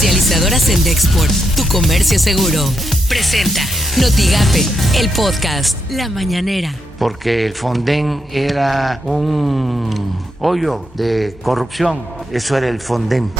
Comercializadoras en Dexport, tu comercio seguro. Presenta Notigape, el podcast La Mañanera. Porque el Fonden era un hoyo de corrupción. Eso era el Fonden.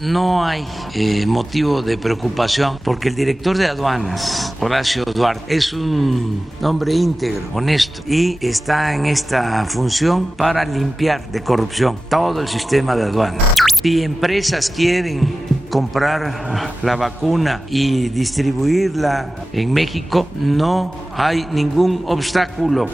No hay eh, motivo de preocupación porque el director de aduanas, Horacio Duarte, es un hombre íntegro, honesto y está en esta función para limpiar de corrupción todo el sistema de aduanas. Si empresas quieren comprar la vacuna y distribuirla en México, no hay ningún obstáculo.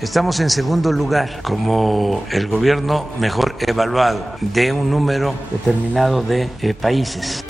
Estamos en segundo lugar como el gobierno mejor evaluado de un número determinado de eh, países.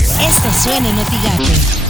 Esto suena en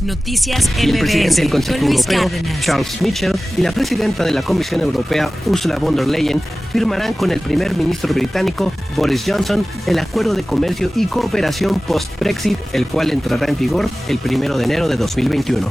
Noticias MBS. El presidente del Consejo Europeo, Charles Michel, y la presidenta de la Comisión Europea, Ursula von der Leyen, firmarán con el primer ministro británico, Boris Johnson, el acuerdo de comercio y cooperación post-Brexit, el cual entrará en vigor el primero de enero de 2021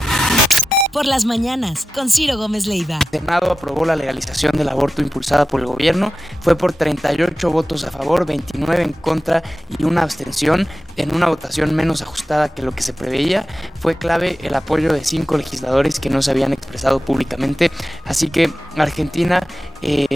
por las mañanas con Ciro Gómez Leiva. El Senado aprobó la legalización del aborto impulsada por el gobierno. Fue por 38 votos a favor, 29 en contra y una abstención en una votación menos ajustada que lo que se preveía. Fue clave el apoyo de cinco legisladores que no se habían expresado públicamente. Así que Argentina eh,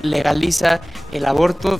legaliza el aborto.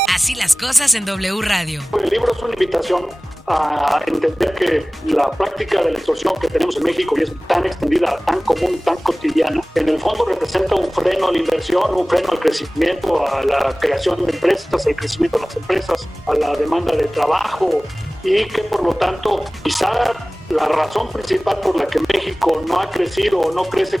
Así las cosas en W Radio. El libro es una invitación a entender que la práctica de la extorsión que tenemos en México y es tan extendida, tan común, tan cotidiana, en el fondo representa un freno a la inversión, un freno al crecimiento, a la creación de empresas, al crecimiento de las empresas, a la demanda de trabajo y que por lo tanto quizá la razón principal por la que México no ha crecido o no crece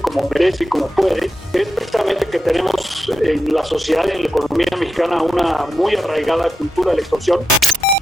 como merece y como puede es precisamente que tenemos en la sociedad y en la economía mexicana una muy arraigada cultura de la extorsión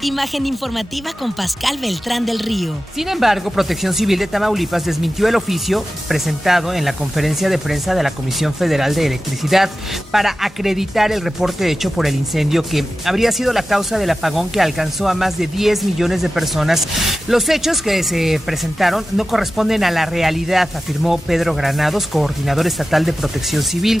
Imagen informativa con Pascal Beltrán del Río. Sin embargo, Protección Civil de Tamaulipas desmintió el oficio presentado en la conferencia de prensa de la Comisión Federal de Electricidad para acreditar el reporte hecho por el incendio que habría sido la causa del apagón que alcanzó a más de 10 millones de personas. Los hechos que se presentaron no corresponden a la realidad, afirmó Pedro Granados, coordinador estatal de Protección Civil.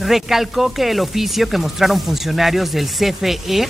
Recalcó que el oficio que mostraron funcionarios del CFE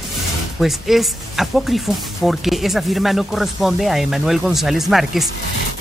pues es apócrifo porque esa firma no corresponde a Emanuel González Márquez,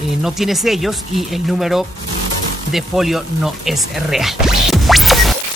eh, no tiene sellos y el número de folio no es real.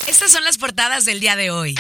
Estas son las portadas del día de hoy.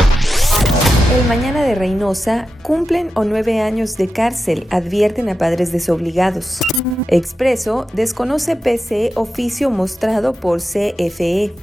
El Mañana de Reynosa cumplen o nueve años de cárcel, advierten a padres desobligados. Expreso desconoce PC oficio mostrado por CFE.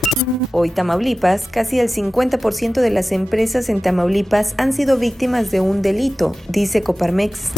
Hoy Tamaulipas, casi el 50% de las empresas en Tamaulipas han sido víctimas de un delito, dice Coparmex.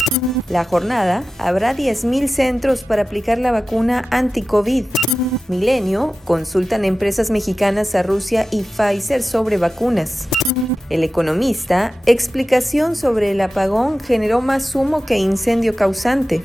La jornada habrá 10.000 centros para aplicar la vacuna anti-COVID. Milenio consultan empresas mexicanas a Rusia y Pfizer sobre vacunas. El economista, explicación sobre el apagón generó más humo que incendio causante.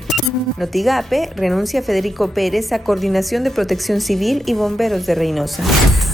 Notigape renuncia Federico Pérez a Coordinación de Protección Civil y Bomberos de Reynosa.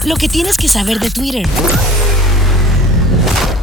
Lo que tienes que saber de Twitter.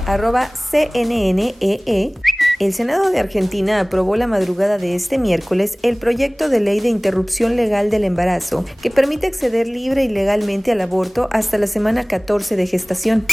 Arroba CNNEE e. el Senado de Argentina aprobó la madrugada de este miércoles el proyecto de ley de interrupción legal del embarazo que permite acceder libre y legalmente al aborto hasta la semana 14 de gestación.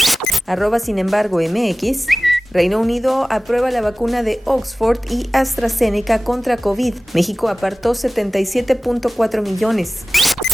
Arroba sin embargo MX. Reino Unido aprueba la vacuna de Oxford y AstraZeneca contra COVID. México apartó 77.4 millones.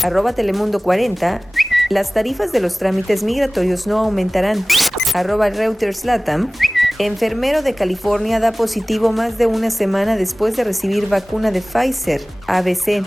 Arroba Telemundo 40. Las tarifas de los trámites migratorios no aumentarán. Arroba Reuters Latam. Enfermero de California da positivo más de una semana después de recibir vacuna de Pfizer. ABC.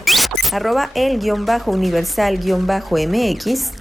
Arroba el-universal-mx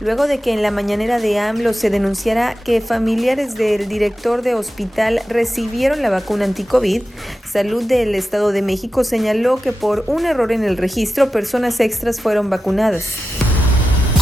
luego de que en la mañanera de AMLO se denunciara que familiares del director de hospital recibieron la vacuna anticovid, Salud del Estado de México señaló que por un error en el registro personas extras fueron vacunadas.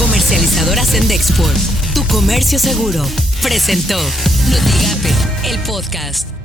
Comercializadoras en Dexport, tu comercio seguro, presentó Notigape, el podcast.